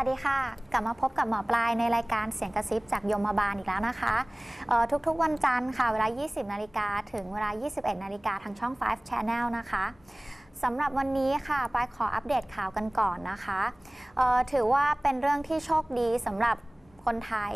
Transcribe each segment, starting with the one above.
สวัสดีค่ะ กลับมาพบกับหมอปลายในรายการเสียงกระซิบจากยมบาลอีกแล้วนะคะออทุกๆวันจันทร์ค่ะ เวลา 20 นาฬิกาถึงเวลา 21 นาฬิกาทางช่อง 5 Channel นะคะสำหรับวันนี้ค่ะปายขออัปเดตข่าวกันก่อนนะคะออถือว่าเป็นเรื่องที่โชคดีสำหรับคนไทย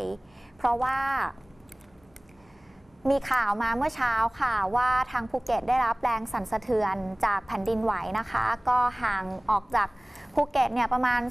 เพราะว่า มีข่าวมาเมื่อเช้าค่ะว่าทางภูเก็ตได้รับแรงสั่นสะเทือนจากแผ่นดินไหวนะคะ ก็ห่างออกจากภูเก็ตเนี่ยประมาณ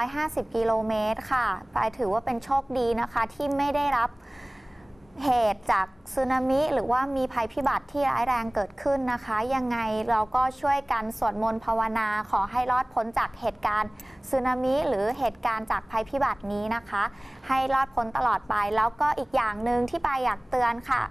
250 กิโลเมตรค่ะไปถือว่าเป็นโชคดีนะคะที่ไม่ได้รับ เหตุจากสึนามิ หรือว่ามีภัยพิบัติที่ร้ายแรงเกิดขึ้นนะคะ ยังไงเราก็ช่วยกันสวดมนต์ภาวนาขอให้รอดพ้นจากเหตุการณ์สึนามิ หรือเหตุการณ์จากภัยพิบัตินี้นะคะ ให้รอดพ้นตลอดไป แล้วก็อีกอย่างหนึ่งที่ปายอยากเตือนค่ะ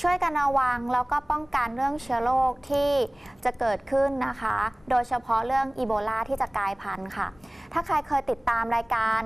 ช่วยกันระวังแล้วก็ป้องกันเรื่องเชื้อโรคที่จะเกิดขึ้นนะคะ โดยเฉพาะเรื่องอีโบลาที่จะกลายพันธุ์ค่ะ ถ้าใครเคยติดตามรายการ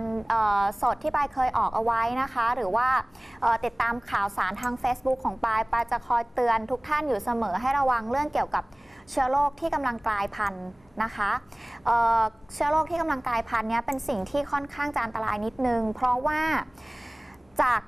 สดที่ปายเคยออกเอาไว้นะคะ หรือว่าติดตามข่าวสารทาง Facebook ของปายปายจะคอยเตือนทุกท่านอยู่เสมอให้ระวังเรื่องเกี่ยวกับเชื้อโรคที่กำลังกลายพันธุ์นะคะเเชื้อโรคที่กำลังกลายพันธุ์นี้เป็นสิ่งที่ค่อนข้างจะอันตรายนิดนึง เพราะว่าจาก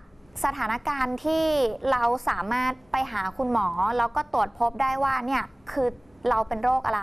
สถานการณ์ที่เราสามารถไปหาคุณหมอ แล้วก็ตรวจพบได้ว่าเนี่ยคือเราเป็นโรคอะไร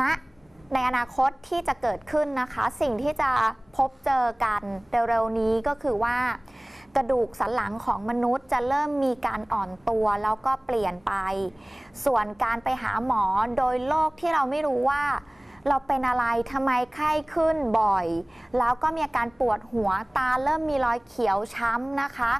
ณในอนาคตที่จะเกิดขึ้นนะคะ สิ่งที่จะพบเจอกันเร็วๆนี้ก็คือว่ากระดูกสันหลังของมนุษย์จะเริ่มมีการอ่อนตัวแล้วก็เปลี่ยนไป ส่วนการไปหาหมอโดยโรคที่เราไม่รู้ว่า เราเป็นอะไรทำไมไข้ขึ้นบ่อย แล้วก็มีอาการปวดหัวตาเริ่มมีรอยเขียวช้ำนะคะ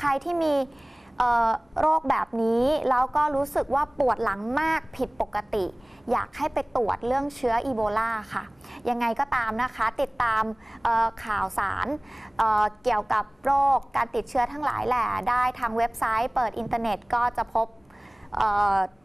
ใครที่มีโรคแบบนี้แล้วก็รู้สึกว่าปวดหลังมากผิดปกติ อยากให้ไปตรวจเรื่องเชื้ออีโบลาค่ะ ยังไงก็ตามนะคะ ติดตามข่าวสารเเกี่ยวกับโรคการติดเชื้อทั้งหลายแหล่ได้ทางเว็บไซต์เปิดอินเทอร์เน็ตก็จะพบ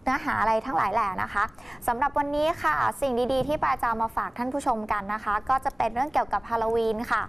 เนื้อหาอะไรทั้งหลายแหล่นะคะสำหรับวันนี้ค่ะ สิ่งดีๆ ที่ปาจะเอามาฝากท่านผู้ชมกันนะคะ ก็จะเป็นเรื่องเกี่ยวกับฮาโลวีนค่ะ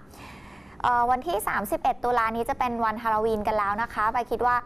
วันที่ 31 ตุลานี้จะเป็นวันฮาโลวีนกันแล้วนะคะไปคิดว่า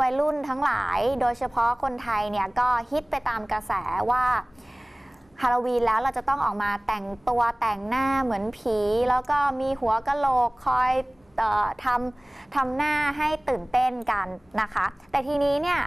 วัยรุ่นทั้งหลาย โดยเฉพาะคนไทยเนี่ยก็ฮิตไปตามกระแสว่าฮาโลวีนแล้วเราจะต้องออกมาแต่งตัวแต่งหน้าเหมือนผี แล้วก็มีหัวกะโหลกคอยออทำทำหน้าให้ตื่นเต้นกันนะคะ แต่ทีนี้เนี่ย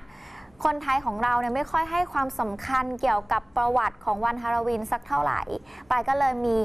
คนไทยของเราเนี่ยไม่ค่อยให้ความสำคัญเกี่ยวกับประวัติของวันฮาโลวีนสักเท่าไหร่ ปายก็เลยมี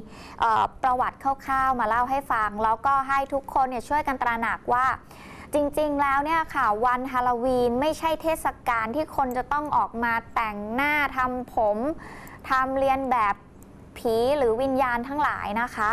ประวัติคร่าวๆ มาเล่าให้ฟัง แล้วก็ให้ทุกคนเนี่ยช่วยกันตระหนักว่าจริงๆ แล้วเนี่ยค่ะวันฮาโลวีนไม่ใช่เทศกาลที่คนจะต้องออกมาแต่งหน้าทำผมทำเรียนแบบผีหรือวิญญาณทั้งหลายนะคะ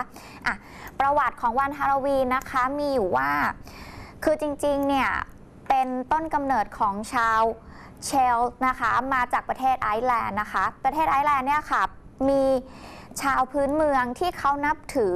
อะประวัติของวันฮาโลวีนนะคะมีอยู่ว่า คือจริงๆ เนี่ยเป็นต้นกำเนิดของชาว เชลนะคะ มาจากประเทศไอร์แลนด์นะคะ ประเทศไอร์แลนด์เนี่ยค่ะมีชาวพื้นเมืองที่เขานับถือ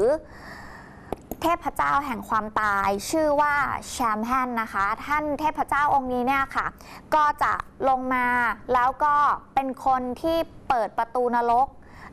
เทพเจ้าแห่งความตาย ชื่อว่าแชมแฮนนะคะ ท่านเทพเจ้าองค์นี้เนี่ยค่ะ ก็จะลงมาแล้วก็เป็นคนที่เปิดประตูนรก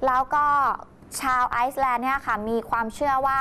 แล้วก็ชาวไอซ์แลนด์เนี่ยค่ะมีความเชื่อว่า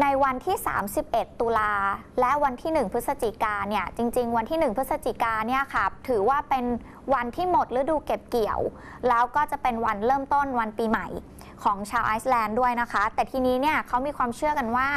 ในวันที่ 31 ตุลา และวันที่ 1 พฤศจิกาเนี่ยจริง ๆ วันที่ 1 พฤศจิกาเนี่ยค่ะถือว่าเป็นวันที่หมดฤดูเก็บเกี่ยว แล้วก็จะเป็นวันเริ่มต้นวันปีใหม่ของชาวไอซ์แลนด์ด้วยนะคะ แต่ทีนี้เนี่ยเขามีความเชื่อกันว่า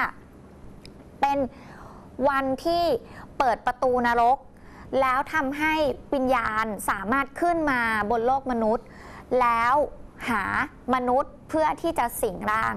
เป็นวันที่เปิดประตูนรก แล้วทำให้วิญญาณสามารถขึ้นมาบนโลกมนุษย์ แล้วหามนุษย์เพื่อที่จะสิงร่าง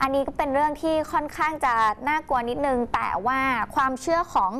อันนี้ก็เป็นเรื่องที่ค่อนข้างจะน่ากลัวนิดนึง แต่ว่าความเชื่อของ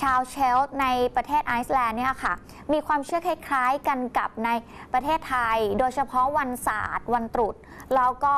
ชาวเชลในประเทศไอซ์แลนด์เนี่ยค่ะ มีความเชื่อคล้ายๆกันกับในประเทศไทย โดยเฉพาะวันศาสตร์ วันตรุษ แล้วก็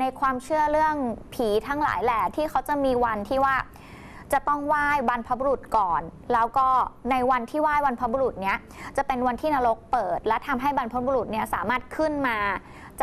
ในความเชื่อเรื่องผีทั้งหลายแหละที่เขาจะมีวันที่ว่า จะต้องไหว้บรรพบุรุษก่อน แล้วก็ในวันที่ไหว้บรรพบุรุษเนี้ยจะเป็นวันที่นรกเปิด และทำให้บรรพบุรุษเนี่ยสามารถขึ้นมา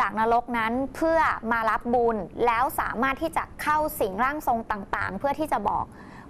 จากนรกนั้นเพื่อมารับบุญแล้วสามารถที่จะเข้าสิงร่างทรงต่างๆ เพื่อที่จะบอก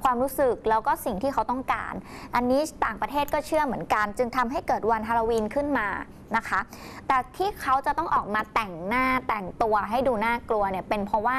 ความรู้สึกแล้วก็สิ่งที่เขาต้องการ อันนี้ต่างประเทศก็เชื่อเหมือนกัน จึงทำให้เกิดวันฮาโลวีนขึ้นมานะคะ แต่ที่เขาจะต้องออกมาแต่งหน้าแต่งตัวให้ดูน่ากลัวเนี่ยเป็นเพราะว่า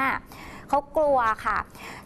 เขากลัวค่ะ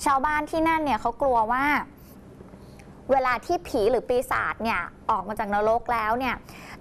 ชาวบ้านที่นั่นเนี่ยเขากลัวว่า เวลาที่ผีหรือปีศาจเนี่ยออกมาจากนรกแล้วเนี่ย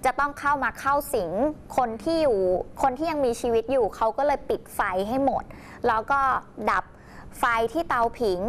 จะต้องเข้ามาเข้าสิงคนที่อยู่คนที่ยังมีชีวิตอยู่เขาก็เลยปิดไฟให้หมด แล้วก็ดับไฟที่เตาผิง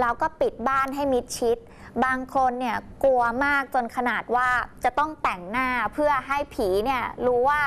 แล้วก็ปิดบ้านให้มิดชิด บางคนเนี่ยกลัวมากจนขนาดว่าจะต้องแต่งหน้าเพื่อให้ผีเนี่ยรู้ว่า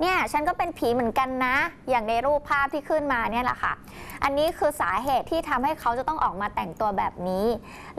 เนี่ยฉันก็เป็นผีเหมือนกันนะ อย่างในรูปภาพที่ขึ้นมาเนี่ยแหละค่ะ อันนี้คือสาเหตุที่ทำให้เขาจะต้องออกมาแต่งตัวแบบนี้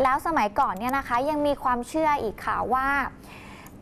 แล้วสมัยก่อนเนี่ยนะคะยังมีความเชื่ออีกค่ะว่า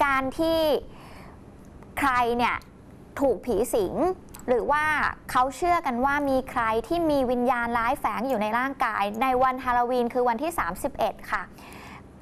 การที่ใครเนี่ยถูกผีสิงหรือว่าเขาเชื่อกันว่ามีใครที่มีวิญญาณร้ายแฝงอยู่ในร่างกาย ในวันฮาโลวีนคือวันที่ 31 ค่ะ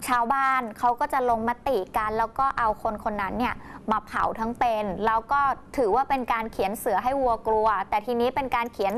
ชาวบ้านเขาก็จะลงมติกันแล้วก็เอาคนคนนั้นเนี่ยมาเผาทั้งเป็น แล้วก็ถือว่าเป็นการเขียนเสือให้วัวกลัว แต่ทีนี้เป็นการเขียน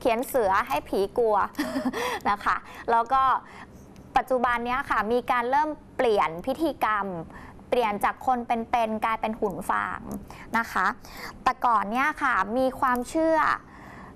เขียนเสือให้ผีกลัวนะคะแล้วก็ปัจจุบันนี้ค่ะมีการเริ่มเปลี่ยนพิธีกรรมเปลี่ยนจากคนเป็นๆกลายเป็นหุ่นฟางนะคะ แต่ก่อนเนี่ยค่ะมีความเชื่อ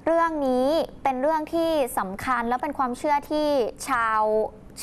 เรื่องนี้เป็นเรื่องที่สำคัญแล้วเป็นความเชื่อที่ชาว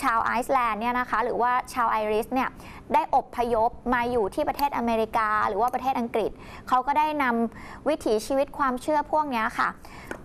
ชาวไอซ์แลนด์เนี่ยนะคะหรือว่าชาวไอริสเนี่ยได้อบพยพมาอยู่ที่ประเทศอเมริกา หรือว่าประเทศอังกฤษ เขาก็ได้นำวิถีชีวิตความเชื่อพวกนี้ค่ะ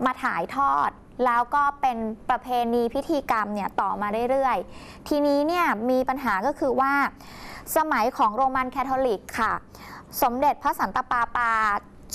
มาถ่ายทอดแล้วก็เป็นประเพณีพิธีกรรมเนี่ยต่อมาเรื่อยๆ ทีนี้เนี่ยมีปัญหาก็คือว่า สมัยของโรมันแคทอลิกค่ะ สมเด็จพระสันตะปาปา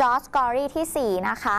จอร์จกอรีที่ 4 นะคะ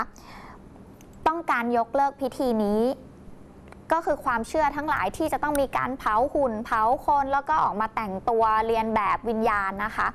ต้องการยกเลิกพิธีนี้ ก็คือความเชื่อทั้งหลายที่จะต้องมีการเผาหุ่นเผาคน แล้วก็ออกมาแต่งตัวเรียนแบบวิญญาณนะคะ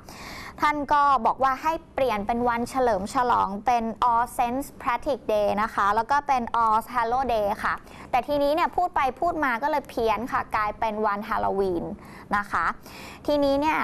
ท่านก็บอกว่าให้เปลี่ยนเป็นวันเฉลิมฉลองเป็น All Saints Patrick Day นะคะ แล้วก็เป็น All Hallow Day ค่ะ แต่ทีนี้เนี่ยพูดไปพูดมาก็เลยเพี้ยนค่ะ กลายเป็นวันฮาโลวีนนะคะ ทีนี้เนี่ย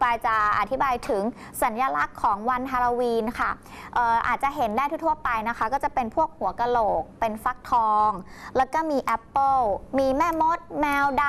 ปายจะอธิบายถึงสัญลักษณ์ของวันฮาโลวีนค่ะอออาจจะเห็นได้ทั่วไปนะคะ ก็จะเป็นพวกหัวกะโหลก เป็นฟักทอง แล้วก็มีแอปเปิลมีแม่มด แมวด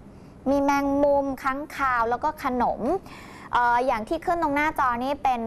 ำมีแมงมุมค้างคาวแล้วก็ขนม อออย่างที่ขึ้นตรงหน้าจอนี้เป็น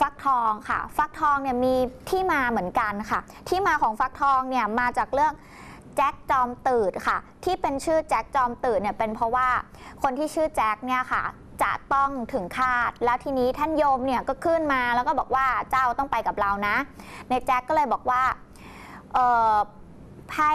ฟักทองค่ะ ฟักทองเนี่ยมีที่มาเหมือนกันค่ะ ที่มาของฟักทองเนี่ยมาจากเรื่องแจ็คจอมตื่นค่ะ ที่เป็นชื่อแจ็คจอมตื่นเนี่ยเป็นเพราะว่าคนที่ชื่อแจ็คเนี่ยค่ะจะต้องถึงคาด แล้วทีนี้ท่านโยมเนี่ยก็ขึ้นมาแล้วก็บอกว่าเจ้าต้องไปกับเรานะ ในแจ็คก็เลยบอกว่าเออให้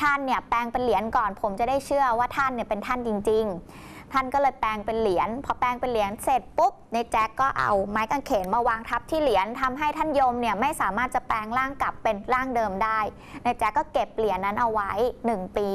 ท่านเนี่ยแปลงเป็นเหรียญก่อน ผมจะได้เชื่อว่าท่านเนี่ยเป็นท่านจริง ๆ ท่านก็เลยแปลงเป็นเหรียญพอแปลงเป็นเหรียญเสร็จปุ๊บในแจ็คก็เอาไม้กางเขนมาวางทับที่เหรียญทำให้ท่านยมเนี่ยไม่สามารถจะแปลงร่างกลับเป็นร่างเดิมได้ ในแจ็คก็เก็บเหรียญนั้นเอาไว้ 1 ปี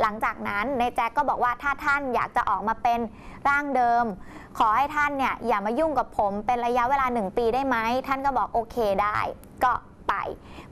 หลังจากนั้นในแจ็คก็บอกว่าถ้าท่านอยากจะออกมาเป็นร่างเดิม ขอให้ท่านเนี่ยอย่ามายุ่งกับผมเป็นระยะเวลา 1 ปีได้ไหมท่านก็บอกโอเคได้ ก็ไป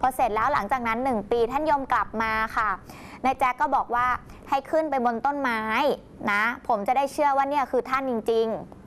พอเสร็จแล้วหลังจากนั้น 1 ปีท่านยมกลับมาค่ะ นายแจ็คก็บอกว่าให้ขึ้นไปบนต้นไม้นะ ผมจะได้เชื่อว่าเนี่ยคือท่านจริง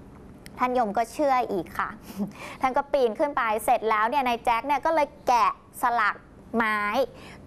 ๆ ท่านยมก็เชื่ออีกค่ะ ท่านก็ปีนขึ้นไปเสร็จแล้วเนี่ยนายแจ็คเนี่ยก็เลยแกะสลักไม้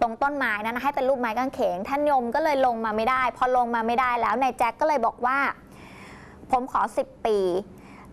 ตรงต้นไม้นั้นให้เป็นรูปไม้กางเขนท่านยมก็เลยลงมาไม่ได้ พอลงมาไม่ได้แล้วนายแจ็คก็เลยบอกว่า ผมขอ 10 ปี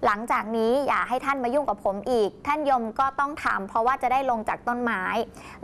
หลังจากนี้อย่าให้ท่านมายุ่งกับผมอีก ท่านยมก็ต้องทำเพราะว่าจะได้ลงจากต้นไม้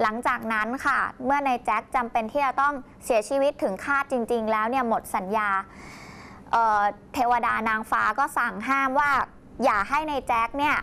หลังจากนั้นค่ะ เมื่อนายแจ็คจำเป็นที่จะต้องเสียชีวิตถึงคาดจริง ๆ แล้วเนี่ยหมดสัญญาเเทวดานางฟ้าก็สั่งห้ามว่า อย่าให้ในายแจ็คเนี่ย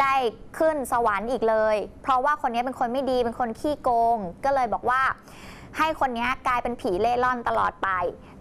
ได้ขึ้นสวรรค์อีกเลย เพราะว่าคนนี้เป็นคนไม่ดีเป็นคนขี้โกง ก็เลยบอกว่าให้คนนี้กลายเป็นผีเล่ร่อนตลอดไป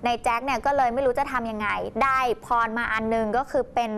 ในแจ็คเนี่ยก็เลยไม่รู้จะทำยังไง ได้พรมาอันหนึงก็คือเป็น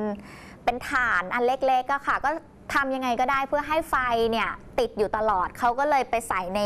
เป็นฐานอันเล็กๆก็ค่ะ ก็ทำยังไงก็ได้เพื่อให้ไฟเนี่ยติดอยู่ตลอดเขาก็เลยไปใส่ใน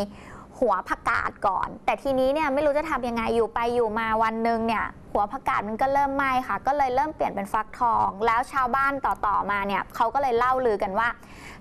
หัวผักกาดก่อน แต่ทีนี้เนี่ยไม่รู้จะทำยังไงอยู่ไปอยู่มาวันหนึ่งเนี่ย หัวผักกาดมันก็เริ่มไหม้ค่ะ ก็เลยเริ่มเปลี่ยนเป็นฟักทอง แล้วชาวบ้านต่อๆมาเนี่ยเขาก็เลยเล่าลือกันว่า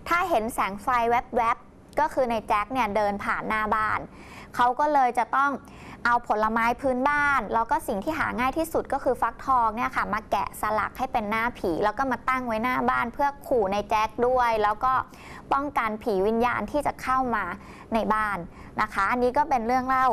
ถ้าเห็นแสงไฟแวบๆ ก็คือในแจ็คเนี่ยเดินผ่านหน้าบ้าน เขาก็เลยจะต้องเอาผลไม้พื้นบ้าน แล้วก็สิ่งที่หาง่ายที่สุดก็คือฟักทองเนี่ยค่ะ มาแกะสลักให้เป็นหน้าผี แล้วก็มาตั้งไว้หน้าบ้านเพื่อขู่ในแจ็คด้วย แล้วก็ป้องกันผีวิญญาณที่จะเข้ามาในบ้านนะคะ อันนี้ก็เป็นเรื่องเล่า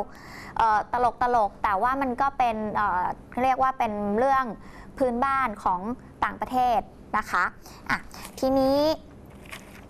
ตลกตลกๆแต่ว่ามันก็เป็นเเรียกว่าเป็นเรื่องพื้นบ้านของต่างประเทศนะคะอะทีนี้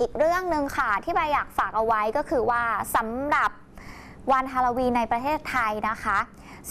อีกเรื่องหนึ่งค่ะ ที่ใบอยากฝากเอาไว้ก็คือว่าสำหรับวันฮาโลวีนในประเทศไทยนะคะ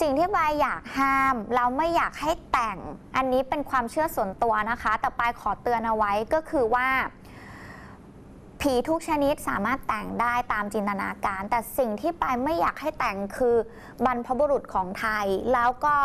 สิ่งที่ปายอยากห้าม เราไม่อยากให้แต่งอันนี้เป็นความเชื่อส่วนตัวนะคะ แต่ปายขอเตือนเอาไว้ก็คือว่า ผีทุกชนิดสามารถแต่งได้ตามจินตนาการ แต่สิ่งที่ปายไม่อยากให้แต่งคือบรรพบุรุษของไทย แล้วก็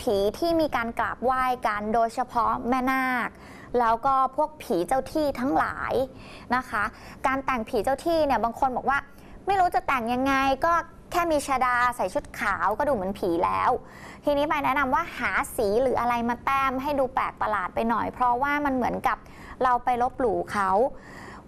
ผีที่มีการกราบไหว้กันโดยเฉพาะแม่นาค แล้วก็พวกผีเจ้าที่ทั้งหลายนะคะ การแต่งผีเจ้าที่เนี่ยบางคนบอกว่า ไม่รู้จะแต่งยังไงก็แค่มีชาดาใส่ชุดขาวก็ดูเหมือนผีแล้ว ทีนี้ไปแนะนำว่าหาสีหรืออะไรมาแต้มให้ดูแปลกประหลาดไปหน่อย เพราะว่ามันเหมือนกับเราไปลบหลู่เขา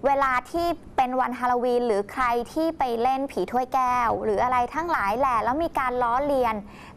เวลาที่เป็นวันฮาโลวีนหรือใครที่ไปเล่นผีถ้วยแก้ว หรืออะไรทั้งหลายแหละแล้วมีการล้อเลียน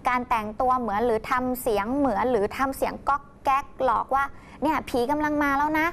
การแต่งตัวเหมือนหรือทำเสียงเหมือนหรือทำเสียงก๊อกแก๊กหลอกว่า เนี่ยผีกำลังมาแล้วนะ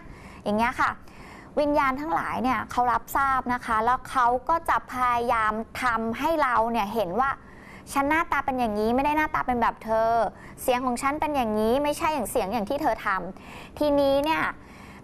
อย่างเงี้ยค่ะ วิญญาณทั้งหลายเนี่ยเขารับทราบนะคะ แล้วเขาก็จะพยายามทำให้เราเนี่ยเห็นว่าฉันหน้าตาเป็นอย่างนี้ไม่ได้หน้าตาเป็นแบบเธอ เสียงของฉันเป็นอย่างนี้ไม่ใช่อย่างเสียงอย่างที่เธอทำทีนี้เนี่ย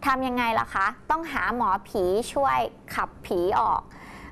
ทำยังไงล่ะคะ ต้องหาหมอผีช่วยขับผีออก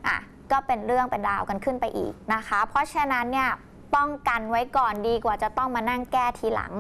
อะก็เป็นเรื่องเป็นราวกันขึ้นไปอีกนะคะ เพราะฉะนั้นเนี่ย ป้องกันไว้ก่อนดีกว่าจะต้องมานั่งแก้ทีหลัง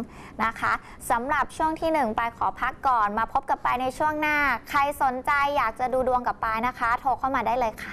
นะคะสำหรับช่วงที่หนึ่งปายขอพักก่อนมาพบกับปายในช่วงหน้า ใครสนใจอยากจะดูดวงกับปายนะคะ โทรเข้ามาได้เลยค่ะ